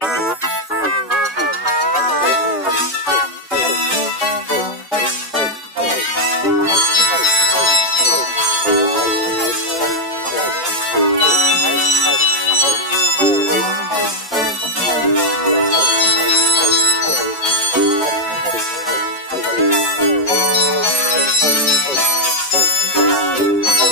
Música